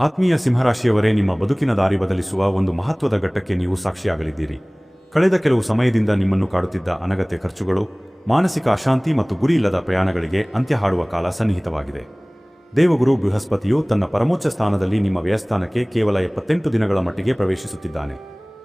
ಆತ್ಮೀಯ ಸಿಂಹರಾಶಿಯವರೇ, ನಿಮ್ಮ ಬದುಕಿನ ದಾರಿ ಬದಲಿಸುವ ಒಂದು ಮಹತ್ವದ ಘಟ್ಟಕ್ಕೆ ನೀವು ಸಾಕ್ಷಿಯಾಗಲಿದ್ದೀರಿ. ಕಳೆದ ಕೆಲವು ಸಮಯದಿಂದ ನಿಮ್ಮನ್ನು ಕಾಡುತ್ತಿದ್ದ ಅನಗತ್ಯ ಖರ್ಚುಗಳು, ಮಾನಸಿಕ ಅಶಾಂತಿ ಮತ್ತು ಗುರಿಯಿಲ್ಲದ ಪ್ರಯಾಣಗಳಿಗೆ ಅಂತ್ಯ ಹಾಡುವ ಕಾಲ ಸನ್ನಿಹಿತವಾಗಿದೆ. ದೇವಗುರು ಬೃಹಸ್ಪತಿಯು ತನ್ನ ಪರಮೋಚ್ಚ ಸ್ಥಾನದಲ್ಲಿ ನಿಮ್ಮ ವ್ಯಯಸ್ಥಾನಕ್ಕೆ ಕೇವಲ ಎಪ್ಪತ್ತೆಂಟು ದಿನಗಳ ಮಟ್ಟಿಗೆ ಪ್ರವೇಶಿಸುತ್ತಿದ್ದಾನೆ.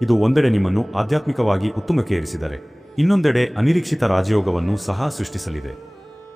ಇದು ಒಂದೆಡೆ ನಿಮ್ಮನ್ನು ಆಧ್ಯಾತ್ಮಿಕವಾಗಿ ಉತ್ತುಂಗಕ್ಕೆ ಏರಿಸಿದರೆ ಇನ್ನೊಂದೆಡೆ ಅನಿರೀಕ್ಷಿತ ರಾಜಯೋಗವನ್ನು ಸಹ ಸೃಷ್ಟಿಸಲಿದೆ.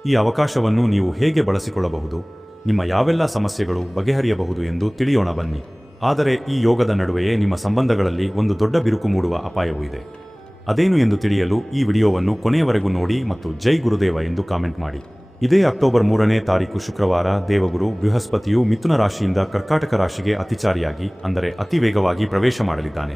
ಈ ಅವಕಾಶವನ್ನು ನೀವು ಹೇಗೆ ಬಳಸಿಕೊಳ್ಳಬಹುದು? ನಿಮ್ಮ ಯಾವೆಲ್ಲ ಸಮಸ್ಯೆಗಳು ಬಗೆಹರಿಯಬಹುದು ಎಂದು ತಿಳಿಯೋಣ ಬನ್ನಿ. ಆದರೆ ಈ ಯೋಗದ ನಡುವೆಯೇ ನಿಮ್ಮ ಸಂಬಂಧಗಳಲ್ಲಿ ಒಂದು ದೊಡ್ಡ ಬಿರುಕು ಮೂಡುವ ಅಪಾಯವೂ ಇದೆ. ಅದೇನು ಎಂದು ತಿಳಿಯಲು ಈ ವಿಡಿಯೋವನ್ನು ಕೊನೆಯವರೆಗೂ ನೋಡಿ ಮತ್ತು ಜೈ ಗುರುದೇವ ಎಂದು ಕಾಮೆಂಟ್ ಮಾಡಿ. ಇದೇ ಅಕ್ಟೋಬರ್ ಮೂರನೇ ತಾರೀಕು ಶುಕ್ರವಾರ ದೇವಗುರು ಬೃಹಸ್ಪತಿಯು ಮಿಥುನ ರಾಶಿಯಿಂದ ಕರ್ಕಾಟಕ ರಾಶಿಗೆ ಅತಿಚಾರಿಯಾಗಿ, ಅಂದರೆ ಅತಿ ವೇಗವಾಗಿ ಪ್ರವೇಶ ಮಾಡಲಿದ್ದಾನೆ.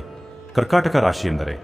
ಕರ್ಕಾಟಕ ರಾಶಿ ಎಂದರೆ,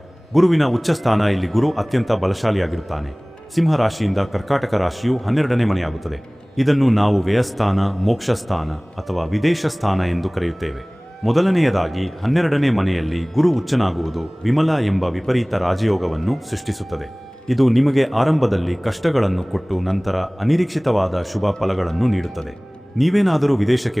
ಗುರುವಿನ ಉಚ್ಚ ಸ್ಥಾನ ಇಲ್ಲಿ ಗುರು ಅತ್ಯಂತ ಬಲಶಾಲಿಯಾಗಿರುತ್ತಾನೆ. ಸಿಂಹ ರಾಶಿಯಿಂದ ಕರ್ಕಾಟಕ ರಾಶಿಯು ಹನ್ನೆರಡನೇ ಮನೆಯಾಗುತ್ತದೆ. ಇದನ್ನು ನಾವು ವ್ಯಯಸ್ಥಾನ ಮೋಕ್ಷ ಸ್ಥಾನ ಅಥವಾ ವಿದೇಶ ಸ್ಥಾನ ಎಂದು ಕರೆಯುತ್ತೇವೆ. ಮೊದಲನೆಯದಾಗಿ ಹನ್ನೆರಡನೇ ಮನೆಯಲ್ಲಿ ಗುರು ಉಚ್ಚನಾಗುವುದು ವಿಮಲ ಎಂಬ ವಿಪರೀತ ರಾಜಯೋಗವನ್ನು ಸೃಷ್ಟಿಸುತ್ತದೆ. ಇದು ನಿಮಗೆ ಆರಂಭದಲ್ಲಿ ಕಷ್ಟಗಳನ್ನು ಕೊಟ್ಟು ನಂತರ ಅನಿರೀಕ್ಷಿತವಾದ ಶುಭ ಫಲಗಳನ್ನು ನೀಡುತ್ತದೆ. ನೀವೇನಾದರೂ ವಿದೇಶಕ್ಕೆ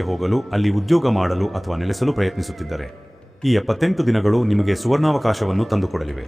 ಹೋಗಲು, ಅಲ್ಲಿ ಉದ್ಯೋಗ ಮಾಡಲು ಅಥವಾ ನೆಲೆಸಲು ಪ್ರಯತ್ನಿಸುತ್ತಿದ್ದರೆ, ಈ ಎಪ್ಪತ್ತೆಂಟು ದಿನಗಳು ನಿಮಗೆ ಸುವರ್ಣಾವಕಾಶವನ್ನು ತಂದುಕೊಡಲಿವೆ.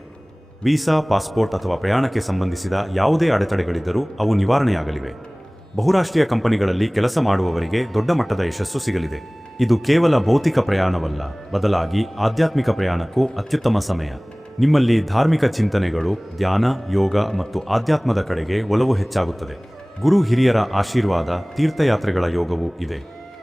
ವೀಸಾ, ಪಾಸ್ಪೋರ್ಟ್ ಅಥವಾ ಪ್ರಯಾಣಕ್ಕೆ ಸಂಬಂಧಿಸಿದ ಯಾವುದೇ ಅಡೆತಡೆಗಳಿದ್ದರೂ ಅವು ನಿವಾರಣೆಯಾಗಲಿವೆ. ಬಹುರಾಷ್ಟ್ರೀಯ ಕಂಪನಿಗಳಲ್ಲಿ ಕೆಲಸ ಮಾಡುವವರಿಗೆ ದೊಡ್ಡ ಮಟ್ಟದ ಯಶಸ್ಸು ಸಿಗಲಿದೆ. ಇದು ಕೇವಲ ಭೌತಿಕ ಪ್ರಯಾಣವಲ್ಲ, ಬದಲಾಗಿ ಆಧ್ಯಾತ್ಮಿಕ ಪ್ರಯಾಣಕ್ಕೂ ಅತ್ಯುತ್ತಮ ಸಮಯ. ನಿಮ್ಮಲ್ಲಿ ಧಾರ್ಮಿಕ ಚಿಂತನೆಗಳು, ಧ್ಯಾನ, ಯೋಗ ಮತ್ತು ಆಧ್ಯಾತ್ಮದ ಕಡೆಗೆ ಒಲವು ಹೆಚ್ಚಾಗುತ್ತದೆ. ಗುರು ಹಿರಿಯರ ಆಶೀರ್ವಾದ, ತೀರ್ಥಯಾತ್ರೆಗಳ ಯೋಗವೂ ಇದೆ.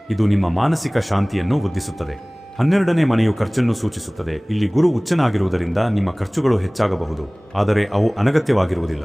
ಇದು ನಿಮ್ಮ ಮಾನಸಿಕ ಶಾಂತಿಯನ್ನು ವೃದ್ಧಿಸುತ್ತದೆ. ಹನ್ನೆರಡನೇ ಮನೆಯು ಖರ್ಚನ್ನು ಸೂಚಿಸುತ್ತದೆ. ಇಲ್ಲಿ ಗುರು ಉಚ್ಚನಾಗಿರುವುದರಿಂದ ನಿಮ್ಮ ಖರ್ಚುಗಳು ಹೆಚ್ಚಾಗಬಹುದು. ಆದರೆ ಅವು ಅನಗತ್ಯವಾಗಿರುವುದಿಲ್ಲ.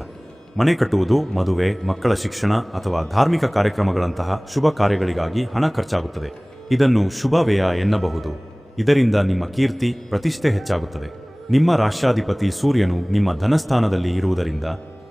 ಮನೆ ಕಟ್ಟುವುದು, ಮದುವೆ, ಮಕ್ಕಳ ಶಿಕ್ಷಣ ಅಥವಾ ಧಾರ್ಮಿಕ ಕಾರ್ಯಕ್ರಮಗಳಂತಹ ಶುಭ ಕಾರ್ಯಗಳಿಗಾಗಿ ಹಣ ಖರ್ಚಾಗುತ್ತದೆ. ಇದನ್ನು ಶುಭ ವ್ಯಯ ಎನ್ನಬಹುದು. ಇದರಿಂದ ನಿಮ್ಮ ಕೀರ್ತಿ, ಪ್ರತಿಷ್ಠೆ ಹೆಚ್ಚಾಗುತ್ತದೆ. ನಿಮ್ಮ ರಾಷ್ಟ್ರಾಧಿಪತಿ ಸೂರ್ಯನು ನಿಮ್ಮ ಧನಸ್ಥಾನದಲ್ಲಿ ಇರುವುದರಿಂದ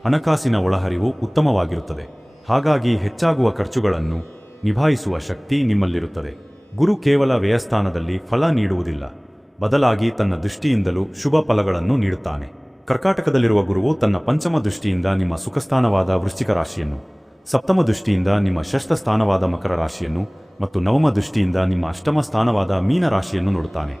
ಹಣಕಾಸಿನ ಒಳಹರಿವು ಉತ್ತಮವಾಗಿರುತ್ತದೆ. ಹಾಗಾಗಿ ಹೆಚ್ಚಾಗುವ ಖರ್ಚುಗಳನ್ನು ನಿಭಾಯಿಸುವ ಶಕ್ತಿ ನಿಮ್ಮಲ್ಲಿರುತ್ತದೆ. ಗುರು ಕೇವಲ ವ್ಯಯಸ್ಥಾನದಲ್ಲಿ ಫಲ ನೀಡುವುದಿಲ್ಲ. ಬದಲಾಗಿ ತನ್ನ ದೃಷ್ಟಿಯಿಂದಲೂ ಶುಭ ಫಲಗಳನ್ನು ನೀಡುತ್ತಾನೆ. ಕರ್ಕಾಟಕದಲ್ಲಿರುವ ಗುರುವು ತನ್ನ ಪಂಚಮ ದೃಷ್ಟಿಯಿಂದ ನಿಮ್ಮ ಸುಖಸ್ಥಾನವಾದ ವೃಶ್ಚಿಕ ರಾಶಿಯನ್ನು, ಸಪ್ತಮ ದೃಷ್ಟಿಯಿಂದ ನಿಮ್ಮ ಷಷ್ಠ ಸ್ಥಾನವಾದ ಮಕರ ರಾಶಿಯನ್ನು ಮತ್ತು ನವಮ ದೃಷ್ಟಿಯಿಂದ ನಿಮ್ಮ ಅಷ್ಟಮ ಸ್ಥಾನವಾದ ಮೀನ ರಾಶಿಯನ್ನು ನೋಡುತ್ತಾನೆ.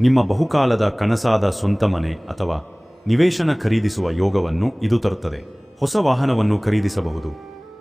ನಿಮ್ಮ ಬಹುಕಾಲದ ಕನಸಾದ ಸ್ವಂತ ಮನೆ ಅಥವಾ ನಿವೇಶನ ಖರೀದಿಸುವ ಯೋಗವನ್ನು ಇದು ತರುತ್ತದೆ. ಹೊಸ ವಾಹನವನ್ನು ಖರೀದಿಸಬಹುದು.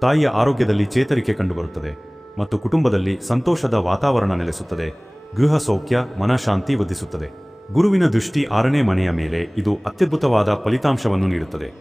ತಾಯಿಯ ಆರೋಗ್ಯದಲ್ಲಿ ಚೇತರಿಕೆ ಕಂಡುಬರುತ್ತದೆ ಮತ್ತು ಕುಟುಂಬದಲ್ಲಿ ಸಂತೋಷದ ವಾತಾವರಣ ನೆಲೆಸುತ್ತದೆ. ಗೃಹ ಸೌಖ್ಯ, ಮನಃಶಾಂತಿ ವೃದ್ಧಿಸುತ್ತದೆ. ಗುರುವಿನ ದೃಷ್ಟಿ ಆರನೇ ಮನೆಯ ಮೇಲೆ ಇದು ಅತ್ಯದ್ಭುತವಾದ ಫಲಿತಾಂಶವನ್ನು ನೀಡುತ್ತದೆ.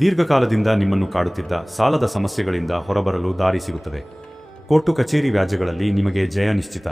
ದೀರ್ಘಕಾಲದಿಂದ ನಿಮ್ಮನ್ನು ಕಾಡುತ್ತಿದ್ದ ಸಾಲದ ಸಮಸ್ಯೆಗಳಿಂದ ಹೊರಬರಲು ದಾರಿ ಸಿಗುತ್ತದೆ. ಕೋರ್ಟು ಕಚೇರಿ ವ್ಯಾಜ್ಯಗಳಲ್ಲಿ ನಿಮಗೆ ಜಯ ನಿಶ್ಚಿತ.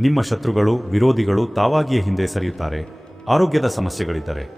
ನಿಮ್ಮ ಶತ್ರುಗಳು, ವಿರೋಧಿಗಳು ತಾವಾಗಿಯೇ ಹಿಂದೆ ಸರಿಯುತ್ತಾರೆ. ಆರೋಗ್ಯದ ಸಮಸ್ಯೆಗಳಿದ್ದರೆ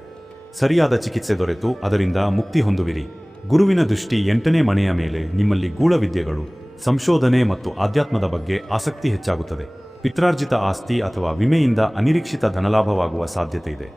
ಸರಿಯಾದ ಚಿಕಿತ್ಸೆ ದೊರೆತು ಅದರಿಂದ ಮುಕ್ತಿ ಹೊಂದುವಿರಿ. ಗುರುವಿನ ದೃಷ್ಟಿ ಎಂಟನೇ ಮನೆಯ ಮೇಲೆ ನಿಮ್ಮಲ್ಲಿ ಗೂಢವಿದ್ಯೆಗಳು ಸಂಶೋಧನೆ ಮತ್ತು ಆಧ್ಯಾತ್ಮದ ಬಗ್ಗೆ ಆಸಕ್ತಿ ಹೆಚ್ಚಾಗುತ್ತದೆ. ಪಿತ್ರಾರ್ಜಿತ ಆಸ್ತಿ ಅಥವಾ ವಿಮೆಯಿಂದ ಅನಿರೀಕ್ಷಿತ ಧನಲಾಭವಾಗುವ ಸಾಧ್ಯತೆ ಇದೆ.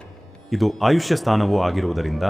ಇದು ಆಯುಷ್ಯ ಸ್ಥಾನವೂ ಆಗಿರುವುದರಿಂದ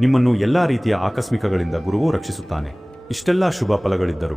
ನಿಮ್ಮನ್ನು ಎಲ್ಲಾ ರೀತಿಯ ಆಕಸ್ಮಿಕಗಳಿಂದ ಗುರುವು ರಕ್ಷಿಸುತ್ತಾನೆ. ಇಷ್ಟೆಲ್ಲ ಶುಭ ಫಲಗಳಿದ್ದರೂ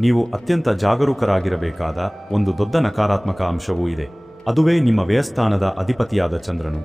ನೀವು ಅತ್ಯಂತ ಜಾಗರೂಕರಾಗಿರಬೇಕಾದ ಒಂದು ದೊಡ್ಡ ನಕಾರಾತ್ಮಕ ಅಂಶವೂ ಇದೆ. ಅದುವೇ ನಿಮ್ಮ ವ್ಯಯಸ್ಥಾನದ ಅಧಿಪತಿಯಾದ ಚಂದ್ರನು.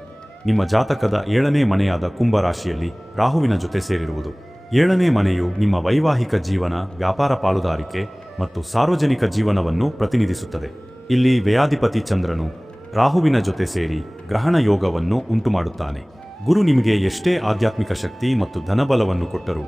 ನಿಮ್ಮ ಜಾತಕದ ಏಳನೇ ಮನೆಯಾದ ಕುಂಭರಾಶಿಯಲ್ಲಿ ರಾಹುವಿನ ಜೊತೆ ಸೇರಿರುವುದು. ಏಳನೇ ಮನೆಯು ನಿಮ್ಮ ವೈವಾಹಿಕ ಜೀವನ ವ್ಯಾಪಾರ ಪಾಲುದಾರಿಕೆ ಮತ್ತು ಸಾರ್ವಜನಿಕ ಜೀವನವನ್ನು ಪ್ರತಿನಿಧಿಸುತ್ತದೆ. ಇಲ್ಲಿ ವ್ಯಯಾಧಿಪತಿ ಚಂದ್ರನು ರಾಹುವಿನ ಜೊತೆ ಸೇರಿ ಗ್ರಹಣ ಯೋಗವನ್ನು ಉಂಟುಮಾಡುತ್ತಾನೆ. ಗುರು ನಿಮಗೆ ಎಷ್ಟೇ ಆಧ್ಯಾತ್ಮಿಕ ಶಕ್ತಿ ಮತ್ತು ಧನಬಲವನ್ನು ಕೊಟ್ಟರೂ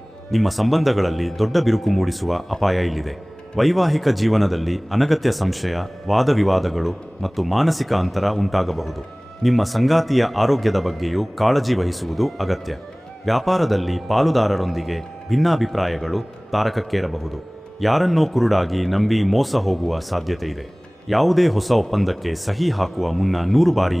ನಿಮ್ಮ ಸಂಬಂಧಗಳಲ್ಲಿ ದೊಡ್ಡ ಬಿರುಕು ಮೂಡಿಸುವ ಅಪಾಯ ಇಲ್ಲಿದೆ. ವೈವಾಹಿಕ ಜೀವನದಲ್ಲಿ ಅನಗತ್ಯ ಸಂಶಯ, ವಾದವಿವಾದಗಳು ಮತ್ತು ಮಾನಸಿಕ ಅಂತರ ಉಂಟಾಗಬಹುದು. ನಿಮ್ಮ ಸಂಗಾತಿಯ ಆರೋಗ್ಯದ ಬಗ್ಗೆಯೂ ಕಾಳಜಿ ವಹಿಸುವುದು ಅಗತ್ಯ. ವ್ಯಾಪಾರದಲ್ಲಿ ಪಾಲುದಾರರೊಂದಿಗೆ ಭಿನ್ನಾಭಿಪ್ರಾಯಗಳು ತಾರಕಕ್ಕೇರಬಹುದು. ಯಾರನ್ನೋ ಕುರುಡಾಗಿ ನಂಬಿ ಮೋಸ ಹೋಗುವ ಸಾಧ್ಯತೆ ಇದೆ. ಯಾವುದೇ ಹೊಸ ಒಪ್ಪಂದಕ್ಕೆ ಸಹಿ ಹಾಕುವ ಮುನ್ನ ನೂರು ಬಾರಿ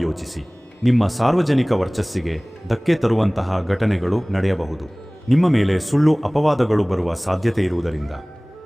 ಯೋಚಿಸಿ. ನಿಮ್ಮ ಸಾರ್ವಜನಿಕ ವರ್ಚಸ್ಸಿಗೆ ಧಕ್ಕೆ ತರುವಂತಹ ಘಟನೆಗಳು ನಡೆಯಬಹುದು. ನಿಮ್ಮ ಮೇಲೆ ಸುಳ್ಳು ಅಪವಾದಗಳು ಬರುವ ಸಾಧ್ಯತೆ ಇರುವುದರಿಂದ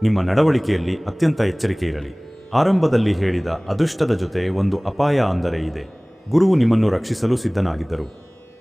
ನಿಮ್ಮ ನಡವಳಿಕೆಯಲ್ಲಿ ಅತ್ಯಂತ ಎಚ್ಚರಿಕೆ ಇರಲಿ. ಆರಂಭದಲ್ಲಿ ಹೇಳಿದ ಅದೃಷ್ಟದ ಜೊತೆ ಒಂದು ಅಪಾಯ ಅಂದರೆ ಇದೆ. ಗುರುವು ನಿಮ್ಮನ್ನು ರಕ್ಷಿಸಲು ಸಿದ್ಧನಾಗಿದ್ದರು.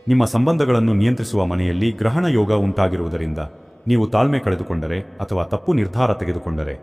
ನಿಮ್ಮ ಸಂಬಂಧಗಳನ್ನು ನಿಯಂತ್ರಿಸುವ ಮನೆಯಲ್ಲಿ ಗ್ರಹಣ ಯೋಗ ಉಂಟಾಗಿರುವುದರಿಂದ ನೀವು ತಾಳ್ಮೆ ಕಳೆದುಕೊಂಡರೆ ಅಥವಾ ತಪ್ಪು ನಿರ್ಧಾರ ತೆಗೆದುಕೊಂಡರೆ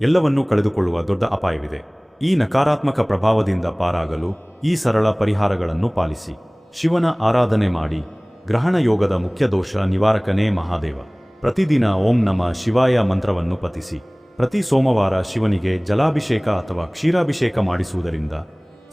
ಎಲ್ಲವನ್ನೂ ಕಳೆದುಕೊಳ್ಳುವ ದೊಡ್ಡ ಅಪಾಯವಿದೆ. ಈ ನಕಾರಾತ್ಮಕ ಪ್ರಭಾವದಿಂದ ಪಾರಾಗಲು ಈ ಸರಳ ಪರಿಹಾರಗಳನ್ನು ಪಾಲಿಸಿ. ಶಿವನ ಆರಾಧನೆ ಮಾಡಿ. ಗ್ರಹಣ ಯೋಗದ ಮುಖ್ಯ ದೋಷ ನಿವಾರಕನೇ ಮಹಾದೇವ. ಪ್ರತಿದಿನ ಓಂ ನಮ ಶಿವಾಯ ಮಂತ್ರವನ್ನು ಪತಿಸಿ ಪ್ರತಿ ಸೋಮವಾರ ಶಿವನಿಗೆ ಜಲಾಭಿಷೇಕ ಅಥವಾ ಕ್ಷೀರಾಭಿಷೇಕ ಮಾಡಿಸುವುದರಿಂದ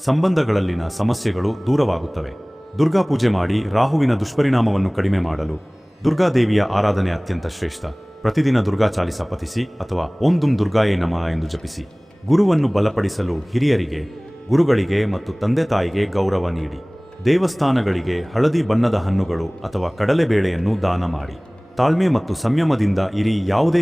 ಸಂಬಂಧಗಳಲ್ಲಿನ ಸಮಸ್ಯೆಗಳು ದೂರವಾಗುತ್ತವೆ. ದುರ್ಗಾ ಪೂಜೆ ಮಾಡಿ ರಾಹುವಿನ ದುಷ್ಪರಿಣಾಮವನ್ನು ಕಡಿಮೆ ಮಾಡಲು ದುರ್ಗಾದೇವಿಯ ಆರಾಧನೆ ಅತ್ಯಂತ ಶ್ರೇಷ್ಠ. ಪ್ರತಿದಿನ ದುರ್ಗಾ ಚಾಲಿಸ ಪತಿಸಿ ಅಥವಾ ಓಂ ದುರ್ಗಾಯೇ ನಮಃ ಎಂದು ಜಪಿಸಿ. ಗುರುವನ್ನು ಬಲಪಡಿಸಲು ಹಿರಿಯರಿಗೆ, ಗುರುಗಳಿಗೆ ಮತ್ತು ತಂದೆ ತಾಯಿಗೆ ಗೌರವ ನೀಡಿ. ದೇವಸ್ಥಾನಗಳಿಗೆ ಹಳದಿ ಬಣ್ಣದ ಹಣ್ಣುಗಳು ಅಥವಾ ಕಡಲೆಬೇಳೆಯನ್ನು ದಾನ ಮಾಡಿ. ತಾಳ್ಮೆ ಮತ್ತು ಸಂಯಮದಿಂದ ಇರಿ ಯಾವುದೇ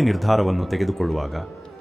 ನಿರ್ಧಾರವನ್ನು ತೆಗೆದುಕೊಳ್ಳುವಾಗ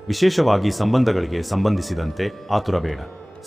ವಿಶೇಷವಾಗಿ ಸಂಬಂಧಗಳಿಗೆ ಸಂಬಂಧಿಸಿದಂತೆ ಆತುರಬೇಡ.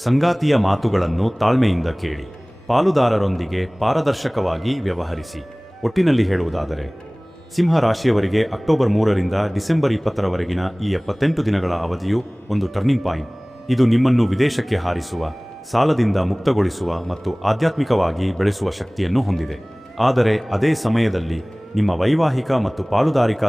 ಸಂಗಾತಿಯ ಮಾತುಗಳನ್ನು ತಾಳ್ಮೆಯಿಂದ ಕೇಳಿ. ಪಾಲುದಾರರೊಂದಿಗೆ ಪಾರದರ್ಶಕವಾಗಿ ವ್ಯವಹರಿಸಿ. ಒಟ್ಟಿನಲ್ಲಿ ಹೇಳುವುದಾದರೆ ಸಿಂಹ ರಾಶಿಯವರಿಗೆ ಅಕ್ಟೋಬರ್ ಮೂರರಿಂದ ಡಿಸೆಂಬರ್ ಇಪ್ಪತ್ತರವರೆಗಿನ ಈ ಎಪ್ಪತ್ತೆಂಟು ದಿನಗಳ ಅವಧಿಯು ಒಂದು ಟರ್ನಿಂಗ್ ಪಾಯಿಂಟ್ ಇದು ನಿಮ್ಮನ್ನು ವಿದೇಶಕ್ಕೆ ಹಾರಿಸುವ, ಸಾಲದಿಂದ ಮುಕ್ತಗೊಳಿಸುವ ಮತ್ತು ಆಧ್ಯಾತ್ಮಿಕವಾಗಿ ಬೆಳೆಸುವ ಶಕ್ತಿಯನ್ನು ಹೊಂದಿದೆ. ಆದರೆ ಅದೇ ಸಮಯದಲ್ಲಿ ನಿಮ್ಮ ವೈವಾಹಿಕ ಮತ್ತು ಪಾಲುದಾರಿಕಾ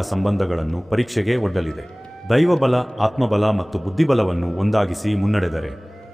ಸಂಬಂಧಗಳನ್ನು ಪರೀಕ್ಷೆಗೆ ಒಡ್ಡಲಿದೆ. ದೈವಬಲ, ಆತ್ಮಬಲ ಮತ್ತು ಬುದ್ಧಿಬಲವನ್ನು ಒಂದಾಗಿಸಿ ಮುನ್ನಡೆದರೆ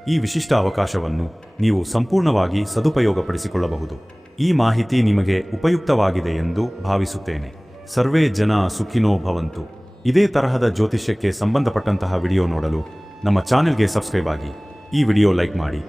ಈ ವಿಶಿಷ್ಟ ಅವಕಾಶವನ್ನು ನೀವು ಸಂಪೂರ್ಣವಾಗಿ ಸದುಪಯೋಗಪಡಿಸಿಕೊಳ್ಳಬಹುದು. ಈ ಮಾಹಿತಿ ನಿಮಗೆ ಉಪಯುಕ್ತವಾಗಿದೆ ಎಂದು ಭಾವಿಸುತ್ತೇನೆ. ಸರ್ವೇ ಜನ ಸುಖಿನೋ ಭವಂತು. ಇದೇ ತರಹದ ಜ್ಯೋತಿಷ್ಯಕ್ಕೆ ಸಂಬಂಧಪಟ್ಟಂತಹ ವಿಡಿಯೋ ನೋಡಲು ನಮ್ಮ ಚಾನೆಲ್ಗೆ ಸಬ್ಸ್ಕ್ರೈಬ್ ಆಗಿ ಈ ವಿಡಿಯೋ ಲೈಕ್ ಮಾಡಿ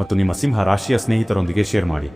ಮತ್ತು ನಿಮ್ಮ ಸಿಂಹ ರಾಶಿಯ ಸ್ನೇಹಿತರೊಂದಿಗೆ ಶೇರ್ ಮಾಡಿ.